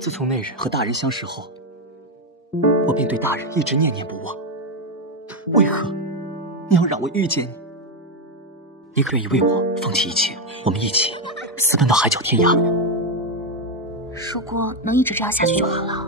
自从那日和大人相识后，我便对大人一直念念不忘。为何你要让我遇见你？你可愿意为我放弃一切，我们一起私奔到海角天涯？如果能一直这样下去就好了。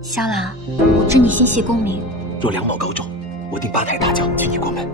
香兰，我知你心系功名，若良貌高中，我定八抬大轿替你过门。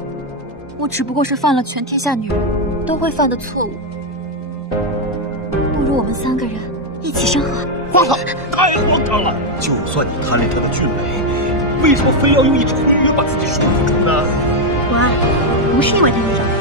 我只不过是犯了全天下女人都会犯的错误，不如我们三个人一起生活。荒唐，太荒唐了！就算你贪恋他的俊美，为什么非要用一纸婚约把自己束缚住呢？我爱你，不是因为他那张脸，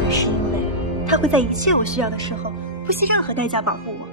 而是因为他会在一切我需要的时候，不惜任何代价保护我。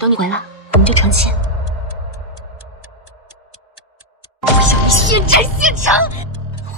等你回来，我们就成亲。我要你血债血偿！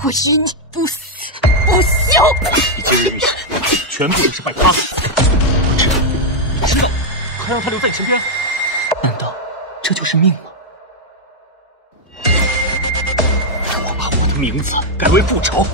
我与你不死不休！全部都是拜他。我知道，你知道，还让他留在你身边？难道这就是命吗？我把我的名字改为复仇，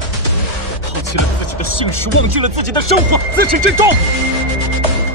抛弃了自己的姓氏，忘记了自己的生活，自始至终，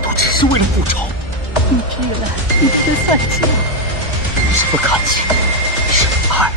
都只是为了复仇。一直以来，一直算计。什么感情？什么爱？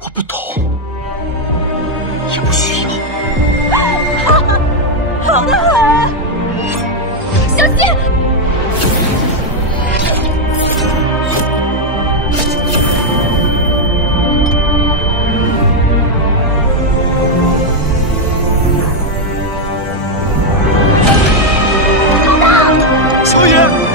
我不懂，也不需要。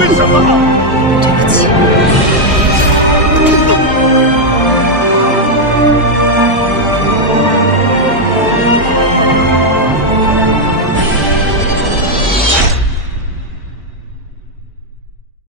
为什么？对不起。